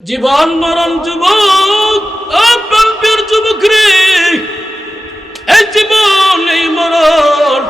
জীবন মরণ যুবক যুবক রে এই জীবন, এই মরণ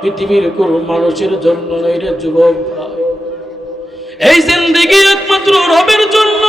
পৃথিবীর কোন মানুষের জন্য নয় রে যুবক। এই জিন্দিগি একমাত্র রবের জন্য।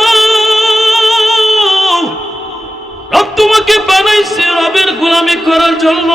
রব তোমাকে বানাইছে রবের গোলামি করার জন্য।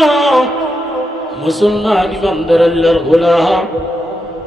মুসলমান ইমানদার আল্লাহর গোলাম।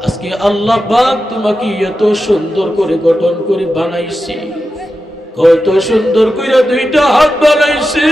আজকে আল্লাহ পাক তোমাকে এত সুন্দর করে গঠন করে বানাইছে। কত সুন্দর করে দুইটা হাত বানাইছে।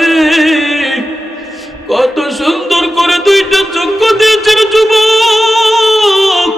কত সুন্দর করে দুইটা চক্ষু দিয়েছেন যুবক।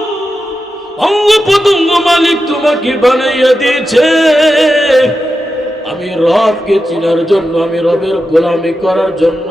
অঙ্গ প্রত্যঙ্গ মালিক তোমাকে বানাইয়া দিয়েছে। আমি রবকে চিনার জন্য, আমি রবের গোলামি করার জন্য।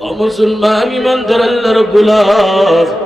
অমুসলমান ইমানদার আল্লাহর গোলাম।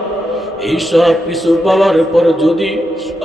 এইসব কিছু পাওয়ার পর যদি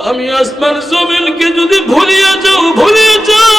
আমি আসমান জমিনকে যদি ভুলিয়ে যাও ভুলিয়ে যাও।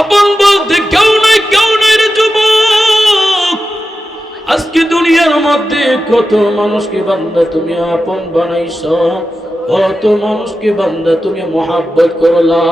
আপন বলতে কেউ নাই কেউ নাই রে যুবক। আজকে দুনিয়ার মধ্যে কত মানুষকে বান্দা তুমি আপন বানাইছ। কত মানুষকে বান্দা তুমি মহাব্বত করলা।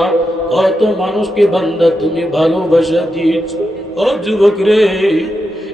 কত মানুষকে বান্দা তুমি ভালোবাসা দিয়েছ। ও যুবক রে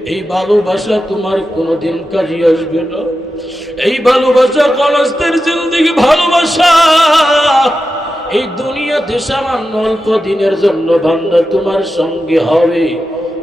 এই ভালোবাসা তোমার কোনোদিন কাজে আসবে না। এই ভালোবাসা কলস্তের জিন্দিগি ভালোবাসা। এই দুনিয়াতে সামান্য অল্প দিনের জন্য বান্দা তোমার সঙ্গে হবে।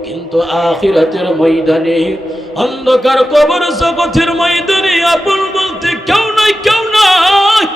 কিন্তু আখিরাতের ময়দানে, অন্ধকার কবর জগতের ময়দানে আপন বলতে কেউ নাই কেউ নাই।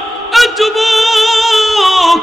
যুবক,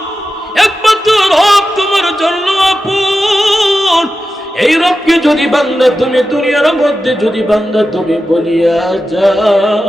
একমাত্র রব তোমার জন্য আপন। এই রবকে যদি বান্দা তুমি দুনিয়ার মধ্যে যদি বান্দা তুমি বলিয়া যাও,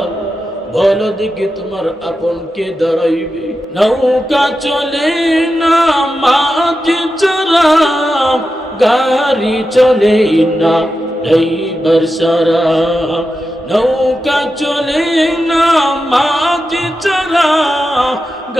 বলো দেখি তোমার আপন কে দাঁড়াইবে। নৌকা চলে না মাঝ চরা গাড়ি চলে না, ড্রাইভার সারা। নৌকা চলে না মাঝ চরা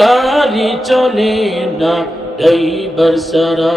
গাড়ি চলে না, ড্রাইভার সারা।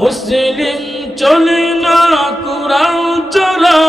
মুসলিম চলে না কুরান চরা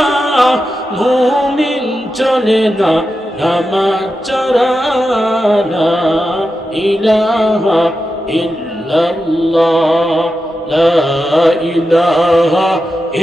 মুমিন চলে না নামাজ চরা লা ইলাহা ইল্লাল্লাহ লা ইলাহা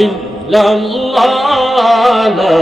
ইল্লাল্লাহ লা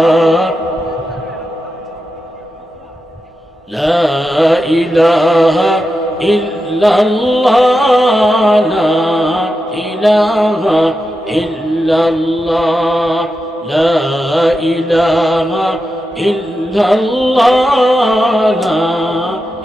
لا إله إلا الله لا إله إلا الله لا إله إلا الله لا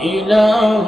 إله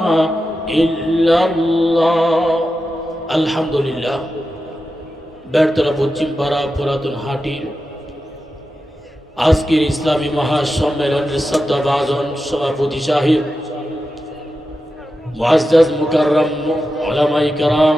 إلا الله الحمد لله বেরতলা পশ্চিম পাড়া পুরাতন হাটির আজকের ইসলামী মহাসম্মেলনের শ্রদ্ধাভাজন সভাপতি সাহেব মুআজ্জাজ মুকাররম ওলামাই কারাম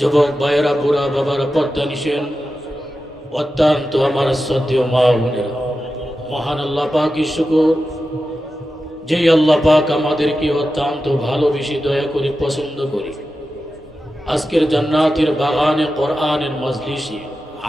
যুবক ভাইয়েরা, বুড়া বাবার পর্দা নিষেন অত্যন্ত আমার শ্রদ্ধেয় মা বোনেরা। মহান আল্লাহ পাকি শুকুর। যেই আল্লাহ পাক আমাদেরকে অত্যন্ত ভালোবেসে দয়া করে পছন্দ করি। আজকের জান্নাতের বাগানে, কোরআনের মজলিসে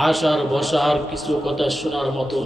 আসার, বসার কিছু কথা শোনার মতো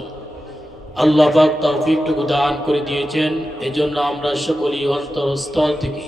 আল্লাহ পাক তৌফিকটুকু দান করে দিয়েছেন। এজন্য আমরা সকলেই অন্তরস্থল থেকে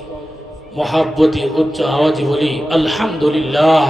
মহাব্বতী, উচ্চ আওয়াজে বলি, আলহামদুলিল্লাহ।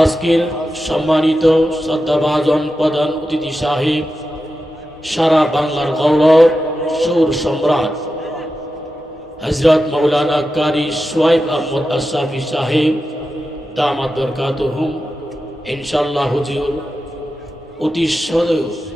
আজকের সম্মানিত শ্রদ্ধাভাজন প্রধান অতিথি সাহেব, সারা বাংলার গৌরব, সুর সম্রাট হজরত মৌলানা কারি সোয়াইব আহমদ আশরাফি সাহেব, দামাত বরকাত হুম ইনশাল্লাহ হুজুর, অতি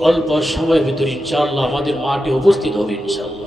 অল্প সময়ের ভিতরে ইনশাল্লাহ আমাদের মাঠে উপস্থিত হবে ইনশাল্লাহ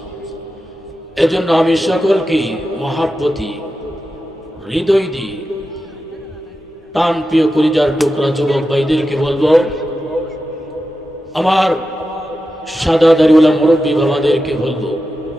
এজন্য আমি সকলকে মহাব্বতী, হৃদয় দিয়ে প্রাণ প্রিয় কলিজার টুকরা যুবক ভাইদেরকে বলব, আমার সাদা দাড়িওয়ালা মুরব্বী বাবাদেরকে বলব,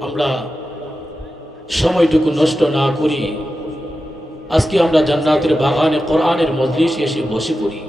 আমরা সময়টুকু নষ্ট না করি। আজকে আমরা জান্নাতের বাগানে, কোরআনের মজলিস এসে বসে পড়ি।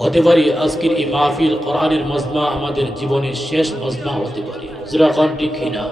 হতে পারি আজকের এই মাহফিল কোরআনের মজমা আমাদের জীবনের শেষ মজমা হতে পারে। জুরাখান ঠিক না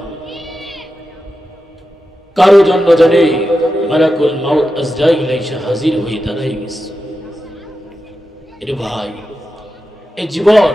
কারও জন্য জানে মালাকুল মাউত আজরাইল এসে হাজির হয়ে দাঁড়াই গেছে। এটা ভাই, এই জীবন,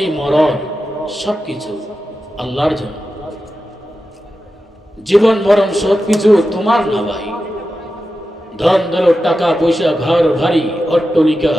এই মরণ সবকিছু আল্লাহর জন্য। জীবন, মরণ সব কিছু তোমার না ভাই। ধন, দৌলত, টাকা, পয়সা, ঘর ভারী অট্টলিকা,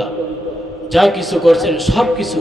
যা কিছু করছেন সব কিছু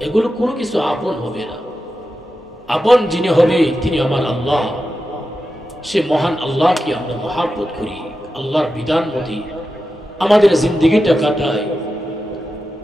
এগুলো কোনো কিছু আপন হবে না। আপন যিনি হবে, তিনি আমার আল্লাহ। সে মহান আল্লাহকে আমরা মহাব্বত করি, আল্লাহর বিধান মতে আমাদের জিন্দগিটা কাটাই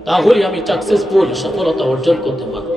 তাহলে আমি সাকসেসফুল সফলতা অর্জন করতে পারব।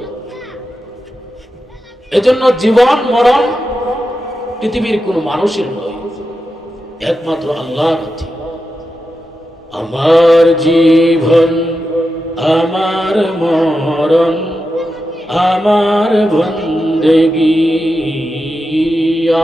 এজন্য জীবন, মরণ পৃথিবীর কোনো মানুষের নয়, একমাত্র আল্লাহর হাতে। আমার জীবন, আমার মরণ, আমার বন্দেগি।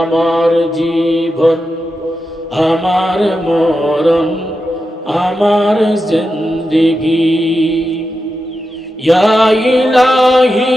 আমার জীবন, আমার মরণ, আমার জিন্দগি। ইলাহি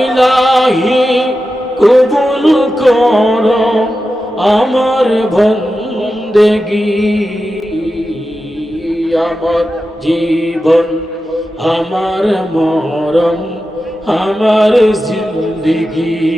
ইলাহি, কবুল করো আমার বন্দেগি। আমার জীবন, আমার মরণ আমার জিন্দগি।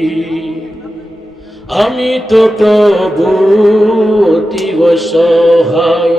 আমি তো অতি অসহায়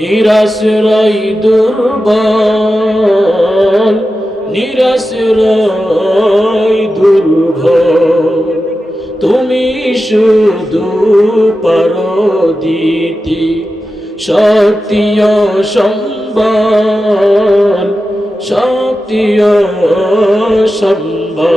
নিরাশ্রয় দুর্বল নিরাশ্রয় দুর্বল। তুমি শুধু পারো দিতে সত্য সম্বল সত্য সম্বল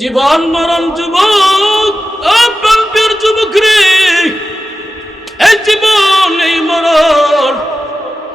জীবন মরণ যুবক আপনার যুবক রে এই জীবন, এই মরণ,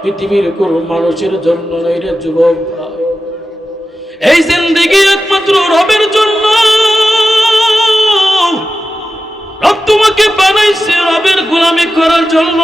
পৃথিবীর কোন মানুষের জন্য নয় রে যুবক এই জিন্দিগি একমাত্র রবের জন্য। রব তোমাকে বানাইছে রবের গোলামি করার জন্য।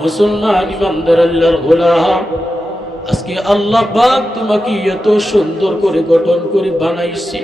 মুসলমান ইমানদার আল্লাহর গোলাম। আজকে আল্লাহ পাক তোমাকে এত সুন্দর করে গঠন করে বানাইছে।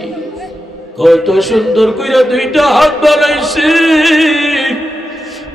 কত সুন্দর করে দুইটা হাত বানাইছে।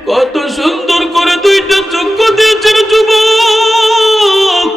কত সুন্দর করে দুইটা চক্ষু দিয়েছেন যুবক।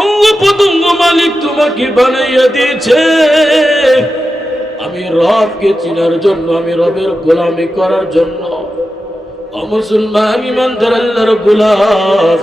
অঙ্গ পতঙ্গ মালিক তোমাকে বানাইয়া দিয়েছে। আমি রবকে চিনার জন্য, আমি রবের গোলামি করার জন্য। অমুসলমান ইমানদার, আল্লাহর গোলাম।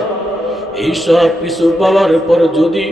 এইসব কিছু পাওয়ার পর যদি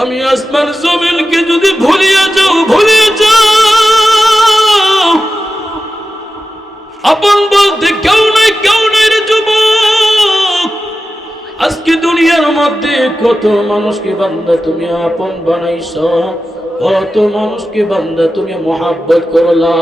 আমি আসমান জমিনকে যদি ভুলিয়ে যাও ভুলিয়ে যাও। আপন বলতে কেউ নাই কেউ নাই রে যুবক। আজকে দুনিয়ার মধ্যে কত মানুষকে বান্দা তুমি আপন বানাইছ, কত মানুষকে বান্দা তুমি মহাব্বত করলা,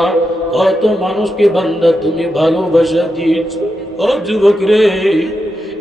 কত মানুষকে বান্দা তুমি ভালোবাসা দিয়েছ। ও যুবক রে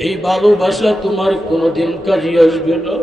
এই ভালোবাসা তোমার কোনোদিন কাজে আসবে না।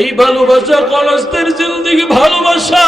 এই ভালোবাসা কলস্তের জিন্দিগি ভালোবাসা।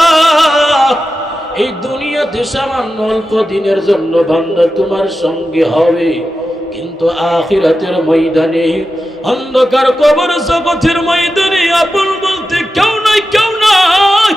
এই দুনিয়াতে সামান্য অল্প দিনের জন্য বান্দা তোমার সঙ্গে হবে। কিন্তু আখিরাতের ময়দানে, অন্ধকার কবর জগতের ময়দানে আপন বলতে কেউ নাই কেউ নাই।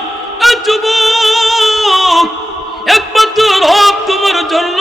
একমাত্র রব তোমার জন্য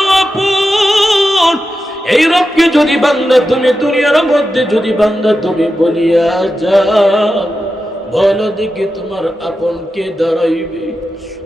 এই রবকে যদি বান্দা তুমি দুনিয়ার মধ্যে যদি বান্দা তুমি বলিয়া যাও, বলো দেখি তোমার আপন কে দাঁড়াইবে।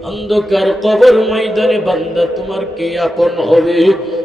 অন্ধকার কবর ময়দানে বান্দা তোমার কে আপন হবে?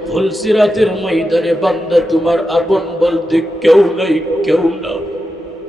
ফুলসিরাতের ময়দানে বান্দা তোমার আপন বলতে কেউ নাই, কেউ না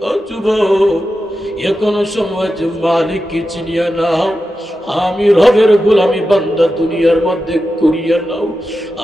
ও যুবক এখনও সময় যে মালিককে চিনিয়া নাও, আমি রবের গোলামি বান্দা দুনিয়ার মধ্যে করিয়া নাও।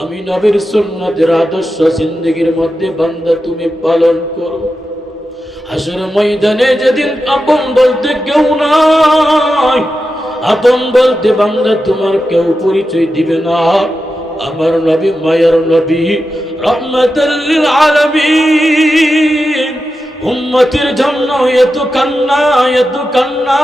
আমি নবের সুন্নতের আদর্শ জিন্দগির মধ্যে বান্দা তুমি পালন করো। হাসর ময়দানে যেদিন আপন বলতে কেউ নাই, আপন বলতে বান্দা তোমার কেউ পরিচয় দিবে না। আমার নবী, মায়ার নবী রহমতুল্লিল আলামিন। উম্মতির জন্য এত কান্না এত কান্না।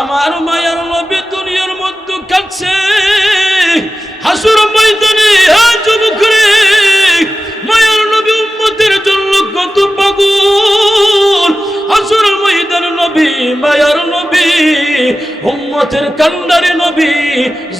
আমার মায়ার নবী দুনিয়ার মধ্যে কাছে। হাসুর ময়দানে হ্যাঁ যুবক রে মায়ার নবী উম্মতের জন্য কত পাগল। হাসুর ময়দান নবী, মায়ার নবী, উম্মতের কান্ডারে নবী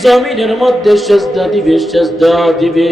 জমিনের মধ্যে সেজদা দিবে সেজদা দিবে।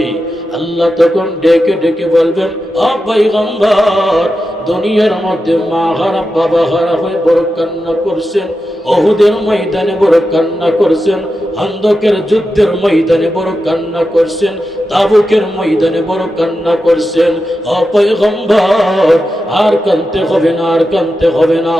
আল্লাহ তখন ডেকে ডেকে বলবেন, ও পয়গম্বর, দুনিয়ার মধ্যে মা হারা, বাবা হারা হয়ে বড় কান্না করছেন। অহুদের ময়দানে বড় কান্না করছেন। আন্দকের যুদ্ধের ময়দানে বড় কান্না করছেন। তাবুকের ময়দানে বড় কান্না করছেন। অপয়গম্বর আর কানতে হবে না, আর কানতে হবে না।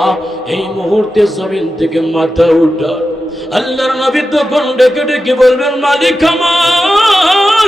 এই মুহূর্তে জমিন থেকে মাথা উঠা আল্লাহর নবী তখন ডেকে ডেকে বলবেন, মালিক আমার,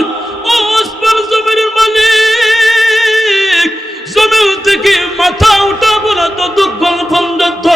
ও আসমান জমিনের মালিক, জমিন থেকে মাথা উঠাবো না ততক্ষণ পর্যন্ত,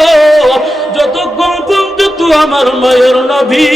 যতক্ষণ পর্যন্ত আমার মায়ের নবী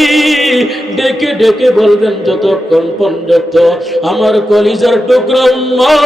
ডেকে ডেকে বলবেন, যতক্ষণ পর্যন্ত আমার কলিজার টুকরা উম্মত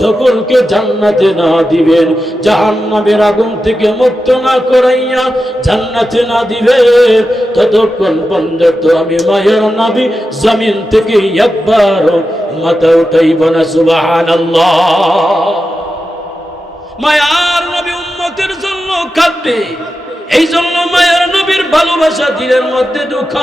সকলকে জান্নাতে না দিবেন, জাহান্নামের আগুন থেকে মুক্ত না করাইয়া জান্নাতে না দিবেন, ততক্ষণ পর্যন্ত আমি মায়ের নবী জমিন থেকে একবার মাথা উঠাইব না, সুবহানাল্লাহ। মায়ার নবী উম্মতের জন্য কাঁদবে এই জন্য মায়ার নবীর ভালোবাসা দিলের মধ্যে দুঃখ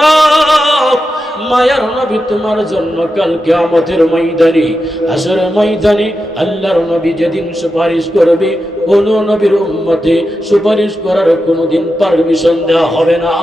মায়ার নবী তোমার জন্য কালকে আমাদের ময়দানে আসরে ময়দানে আল্লাহর নবী যেদিন সুপারিশ করবে, কোন নবীর উম্মতে সুপারিশ করার কোনোদিন পারমিশন দেওয়া হবে না।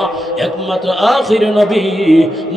একমাত্র আখির নবী,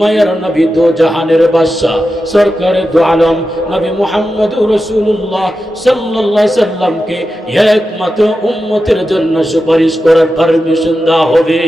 মায়ার নবী দো জাহানের বাদশা সরকারে দো আলম, নবী মুহাম্মদ রসুল্লাহ সাল্লাল্লাহু সাল্লামকে একমাত্র উম্মতের জন্য সুপারিশ করার পারমিশন দেওয়া হবে।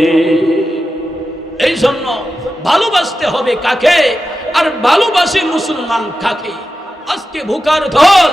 এই জন্য ভালোবাসতে হবে কাকে? আর ভালোবাসে মুসলমান কাকে? আজকে ভুকার ধর,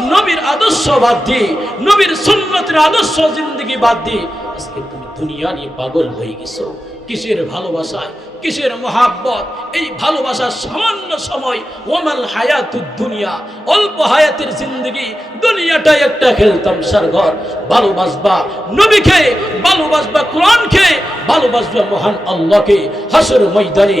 নবীর আদর্শ বাদ দিয়ে নবীর সুন্নতের আদর্শ জিন্দগি বাদ দিয়ে আজকে তুমি দুনিয়া নিয়ে পাগল হয়ে গেছো। কিসের ভালোবাসায়? কিসের মহাব্বত? এই ভালোবাসার সামান্য সময়, ওমাল হায়াতুদ দুনিয়া। অল্প হায়াতের জিন্দগি দুনিয়াটা একটা খেলতাম সারঘর ভালোবাসবা নবীকে, ভালোবাসবা কোরআনকে, ভালোবাসবা মহান আল্লাহকে। হাসর ময়দানে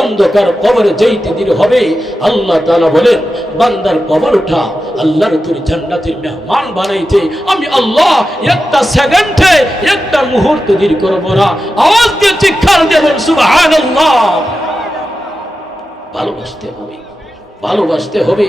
অন্ধকার কবরে যেইতে দিন হবে। আল্লাহ তাআলা বলেন, বান্দার কবর উঠা আল্লাহর তোর জান্নাতের মেহমান বানাইতে। আমি আল্লাহ একটা সেকেন্ডে একটা মুহূর্ত দেরি করব না। আওয়াজ দিয়ে চিৎকার দেবেন সুবহানাল্লাহ ভালোবাসতে হবে। ভালোবাসতে হবে।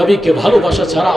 নবীকে ভালোবাসা ছাড়া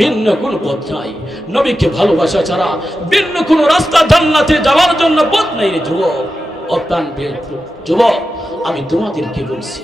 ভিন্ন কোন পথ নাই। নবীকে ভালোবাসা ছাড়া ভিন্ন কোন রাস্তা জান্নাতে যাওয়ার জন্য পথ নাই রে যুবক। অপ্রাণ যুবক, আমি তোমাদেরকে বলছি,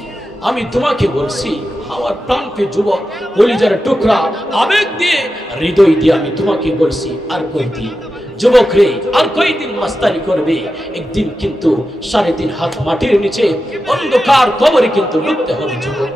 আমি তোমাকে বলছি, আমার প্রাণকে যুবক, কলিজার টুকরা আবেগ দিয়ে, হৃদয় দিয়ে আমি তোমাকে বলছি, আর কই দিন যুবক রে, আর কয়দিন মাস্তানি করবে? একদিন কিন্তু সাড়ে তিন হাত মাটির নিচে অন্ধকার কবরে কিন্তু ঢুকতে হবে যুবক।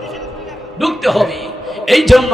ঢুকতে হবে। এই জন্য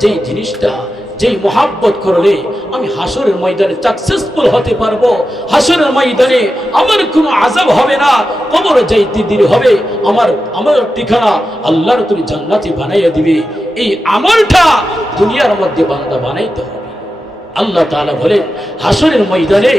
যেই জিনিসটা, যেই মহাব্বত করলে আমি হাসরের ময়দানে সাকসেসফুল হতে পারব, হাসরের ময়দানে আমার কোনো আজাব হবে না, কবর যাইতে দেরি হবে, আমার আমার ঠিকানা আল্লাহর তুমি জান্নাতি বানাইয়া দিবে। এই আমলটা দুনিয়ার মধ্যে বান্দা বানাইতে হবে। আল্লাহ তাআলা বলেন হাসরের ময়দানে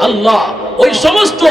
আল্লাহ ওই সমস্ত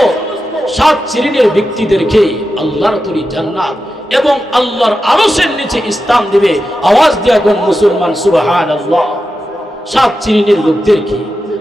সাত শ্রেণির ব্যক্তিদেরকে আল্লাহর তরি জান্নাত এবং আল্লাহর আরসের নিচে স্থান দিবে আওয়াজ দিয়া কোন মুসলমান সুবহান আল্লাহ সাত শ্রেণির লোকদেরকে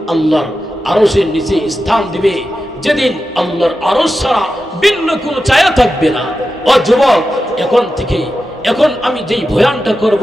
আল্লাহর আরসের নিচে স্থান দিবে। যেদিন আল্লাহর আরশ ছাড়া ভিন্ন কোনো ছায়া থাকবে না। ও যুবক, এখন থেকে, এখন আমি যেই ভয়ানটা করব,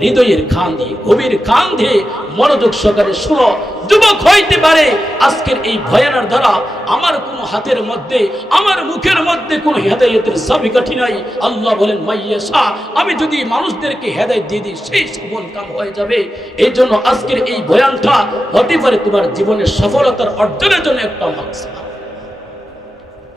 হৃদয়ের খান দিয়ে, গভীর খান দিয়ে মনোযোগ সহকারে শুনো। যুবক হইতে পারে, আজকের এই ভয়ানার দ্বারা আমার কোনো হাতের মধ্যে, আমার মুখের মধ্যে কোনো হেদায়তের চাবিকাঠি নাই। আল্লাহ বলেন, মাইয়াশা, আমি যদি মানুষদেরকে হেদায়ত দিয়ে দিই, সেই সফল কাম হয়ে যাবে। এই জন্য আজকের এই ভয়ানটা হতে পারে তোমার জীবনের সফলতার অর্জনের জন্য একটা মাকসাদ।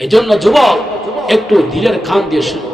এই জন্য যুবক, একটু দিলের খান দিয়ে শুনো।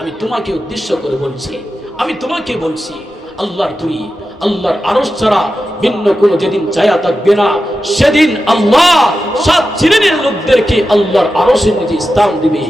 আমি তোমাকে উদ্দেশ্য করে বলছি, আমি তোমাকে বলছি, আল্লাহর তুই আল্লাহর আরশ ছাড়া ভিন্ন কোনো যেদিন ছায়া থাকবে না, সেদিন আল্লাহ সাত শ্রেণির লোকদেরকে আল্লাহর আরশের নিচে স্থান দিবে।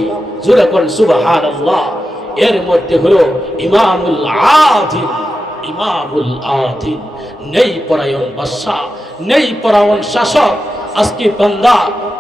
জোরে করেন সুবাহান আল্লাহ এর মধ্যে হলো ইমামুল আদিল ইমামুল আদিল নেই পরায়ণ বাদশাহ, নেই পরায়ণ শাসক আজকে বান্দা,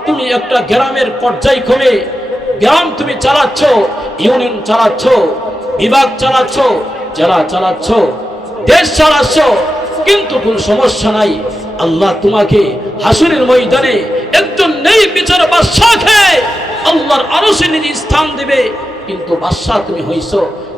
তুমি একটা গ্রামের পর্যায়ক্রমে গ্রাম তুমি চালাচ্ছ, ইউনিয়ন চালাচ্ছ, বিভাগ চালাচ্ছ, জেলা চালাচ্ছ, দেশ চালাচ্ছ, কিন্তু কোন সমস্যা নাই। আল্লাহ তোমাকে হাসুরের ময়দানে একজন নেই বিচার বাদশাকে আল্লাহর আরও সে নিজে স্থান দেবে। কিন্তু বাদশাহ তুমি হইছ,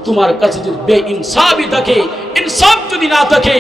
তোমার কাছে যদি বে ইনসাফই থাকে, ইনসাফ যদি না থাকে,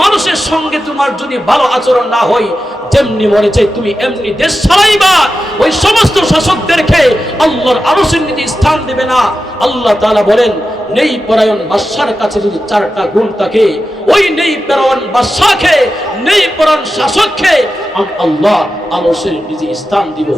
মানুষের সঙ্গে তোমার যদি ভালো আচরণ না হয় যেমনি মনে চাই তুমি এমনি দেশ চালাইবা ওই সমস্ত শাসকদেরকে আল্লাহর আরশের নিচে স্থান দেবে না আল্লাহ তাআলা বলেন নেই পরায়ণ বাদশার কাছে যদি চারটা গুণ থাকে ওই নেই পরায়ণ বাদশাকে নেই পরায়ণ শাসককে আমি আল্লাহ আরশের নিচে স্থান দিব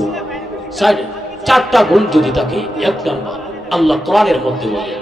চার- চারটা গুণ যদি থাকে এক নাম্বার আল্লাহ কোরআনের মধ্যে বলেন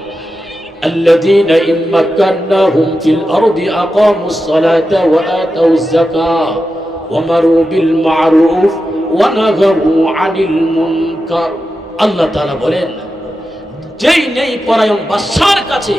الذين إن مكناهم في الأرض أقاموا الصلاة وآتوا الزكاة ওমারু বিল মারুফ ওয়ানাহারু আনিল মুনকার আল্লাহ তাআলা বলেন, যেই নেই পরায়ণ বাদশার কাছে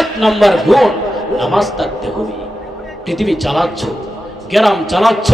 এক নম্বর গুণ নামাজ থাকতে হবে। পৃথিবী চালাচ্ছ, গ্রাম চালাচ্ছ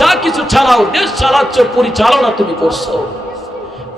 যা কিছু চালাও, দেশ চালাচ্ছ, পরিচালনা তুমি করছ।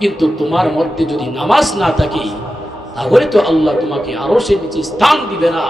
কিন্তু তোমার মধ্যে যদি নামাজ না থাকে, তাহলে তো আল্লাহ তোমাকে আরও সে নিচে স্থান দিবে না।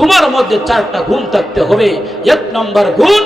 তোমার মধ্যে চারটা গুণ থাকতে হবে। এক নম্বর গুণ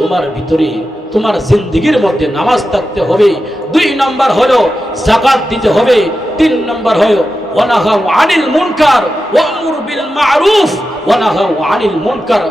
তোমার ভিতরে, তোমার জিন্দিগির মধ্যে নামাজ থাকতে হবে। দুই নম্বর হলো জাকাত দিতে হবে। তিন নম্বর হলো, ওয়ানাহাউ আনিল মুনকার, ওয়ামুর বিল মারুফ, ওয়ানাহাউ আনিল মুনকার।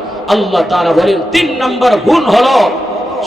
বলেন, তিন নম্বর গুণ হলো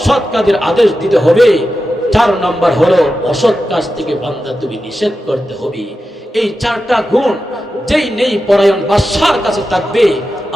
সৎ আদেশ দিতে হবে। চার নম্বর হলো, অসৎ কাজ থেকে বান্দা তুমি নিষেধ করতে হবে। এই চারটা গুণ যেই নেই পরায়ণ বাদশার কাছে থাকবে,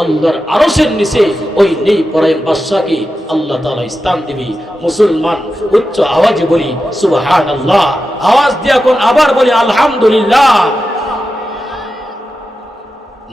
আল্লাহর আরশের নিচে ওই নেই পরায়ণ বাদশাকে আল্লাহ তাআলা স্থান দিবে। মুসলমান উচ্চ আওয়াজে বলি সুবহান আল্লাহ আওয়াজ দিয়ে এখন আবার বলি, আলহামদুলিল্লাহ।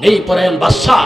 নেই পরায়ণ বাদশাহ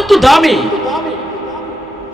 এত দামি।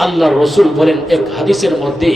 আল্লাহর রসুল বলেন, এক হাদিসের মধ্যে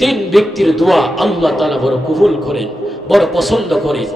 তিন ব্যক্তির দোয়া আল্লাহ তাআলা বড় কবুল করেন, বড় পছন্দ করেন।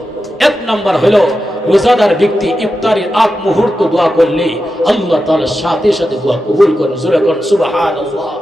এক নাম্বার হলো রোজাদার ব্যক্তি ইফতারের আগ মুহূর্ত দোয়া করলে আল্লাহ তাআলা সাথে সাথে দোয়া কবুল করেন, জোরে করেন সুবহানাল্লাহ।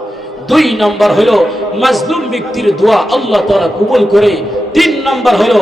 দুই নাম্বার হলো মাজলুম ব্যক্তির দোয়া আল্লাহ তাআলা কবুল করে। তিন নাম্বার হলো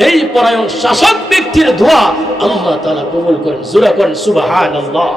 নেই পরায়ণ শাসক ব্যক্তির দোয়া আল্লাহ তাআলা কবুল করেন, জোরে করেন সুবহানাল্লাহ।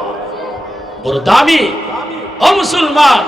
বড় দামি। ও মুসলমান,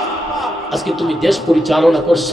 আজকে তুমি দেশ পরিচালনা করছ।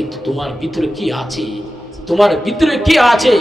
কিন্তু তোমার ভিতরে কি আছে? তোমার ভিতরে কি আছে?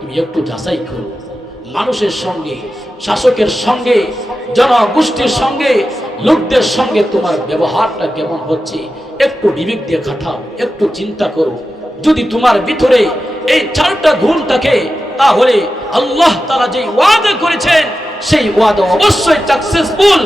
তুমি একটু যাচাই করো। মানুষের সঙ্গে, শাসকের সঙ্গে, জনগোষ্ঠীর সঙ্গে, লোকদের সঙ্গে তোমার ব্যবহারটা কেমন হচ্ছে? একটু বিবেক দিয়ে খাটাও, একটু চিন্তা করো। যদি তোমার ভিতরে এই চারটা গুণ থাকে, তাহলে আল্লাহ তারা যে ওয়াদা করেছেন, সেই ওয়াদা অবশ্যই সাকসেসফুল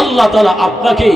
আল্লাহ তালা আপনাকে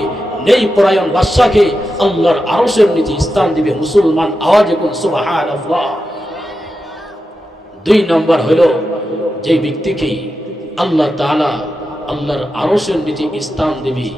নেই পরায়ণ বাদশাকে আল্লাহর আরশের নিচে স্থান দিবে মুসলমান আওয়াজে কোন সুবাহান দুই নম্বর হলো যে ব্যক্তিকে আল্লাহ তাআলা আল্লাহর আরশের নিচে স্থান দিবে।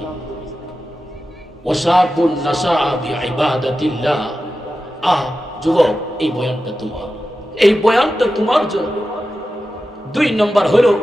ওয়াসাবুন নাশাআ বিইবাদাতিল্লাহ আহ, যুবক, এই বয়ানটা তোমার। এই বয়ানটা তোমার জন্য। দুই নম্বর হলো,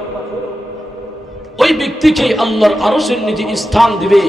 ওই ব্যক্তিকে আল্লাহর আরশের নিচে স্থান দিবে।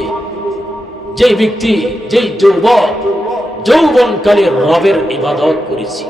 যেই ব্যক্তি, যেই যুবক, যৌবনকালে রবের ইবাদত করেছি।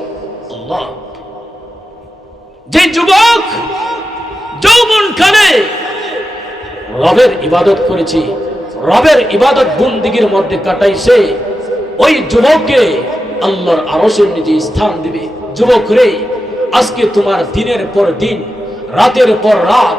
যে যুবক, যৌবনকালে রবের ইবাদত করেছি, রবের ইবাদত বন্দিগির মধ্যে কাটাইছে, ওই যুবককে আল্লাহর আরশের নিচে স্থান দিবে। যুবক রে, আজকে তোমার দিনের পর দিন, রাতের পর রাত,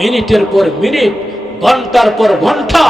মিনিটের পর মিনিট, ঘণ্টার পর ঘণ্টা,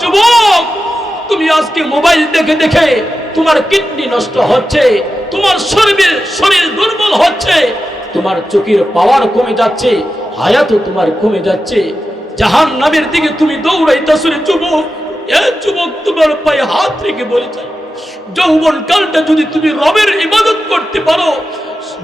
যুবক! তুমি আজকে মোবাইল দেখে দেখে তোমার কিডনি নষ্ট হচ্ছে, তোমার শরীর শরীর দুর্বল হচ্ছে, তোমার চোখের পাওয়ার কমে যাচ্ছে, হায়াতও তোমার কমে যাচ্ছে। জাহান নামের দিকে তুমি দৌড়াইতেছ রে যুবক, এ যুবক, তোমার পায়ে হাত রেখে বলে চাই যৌবন কালটা যদি তুমি রবের ইবাদত করতে পারো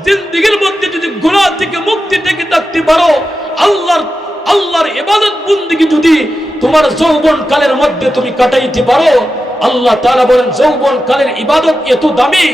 দিন জিন্দিগির মধ্যে যদি গুনাহ থেকে মুক্তি থেকে থাকতে পারো, আল্লাহর আল্লাহর ইবাদত বন্দিগি যদি তোমার যৌবন কালের মধ্যে তুমি কাটাইতে পারো। আল্লাহ তাআলা বলেন, যৌবন কালের ইবাদত এত দামি,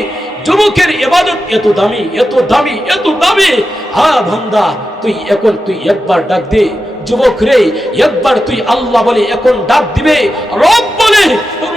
যুবকের ইবাদত এত দামি এত দামি এত দামি। হা ভান্দা তুই এখন তুই একবার ডাক দে, যুবক রে, একবার তুই আল্লাহ বলে এখন ডাক দিবে। রব বলে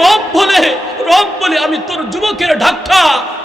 রব বলে রব বলে, আমি তোর যুবকের ডাকটা,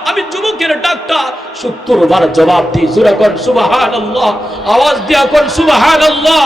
আমি যুবকের ডাকটা। সত্তর বার জবাব দিই, জোরে কর সুবাহান আল্লাহ আওয়াজ দিয়া কর সুবাহান আল্লাহ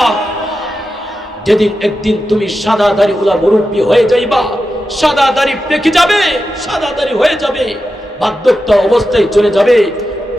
যেদিন একদিন তুমি সাদা দাড়ি ওলা মুরব্বী হয়ে যাইবা সাদা দাড়ি পেকে যাবে সাদা দাড়ি হয়ে যাবে, বার্ধক্য অবস্থায় চলে যাবে।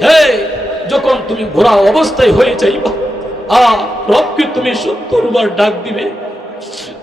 হে, যখন তুমি ঘোড়া অবস্থায় হয়ে যাইবা, আ, রবকে তুমি সত্তর বার ডাক দিবে,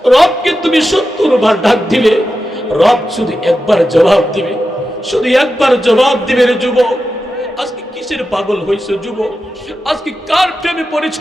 রবকে তুমি সত্তর বার ডাক দিবে, রব শুধু একবার জবাব দিবে, শুধু একবার জবাব দিবে রে যুবক। আজকে কিসের পাগল হইছো যুবক? আজকে কার প্রেমে পড়েছ?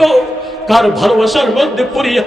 কার ভালোবাসার মধ্যে পড়িয়া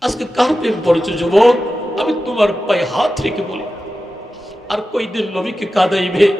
আজকে কার প্রেম পড়েছো যুবক? আমি তোমার পায়ে হাত রেখে বলি আর কই দিন নবীকে কাঁদাইবে?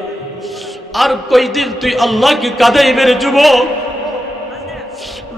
আর কই দিন তুই আল্লাহকে কাঁদাইবে রে যুবক?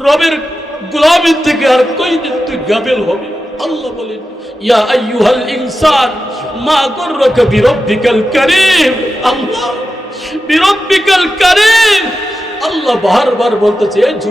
রবের গোলামের থেকে আর কই দিন তুই গাবেল হবে? আল্লাহ বলেন ইয়া আইয়ুহাল ইনসান মা গররাকা বিরব্বিকাল কারীম। আল্লাহ বিরব্বিকাল কারীম। আল্লাহ বারবার বলতেছে "এ যুবক,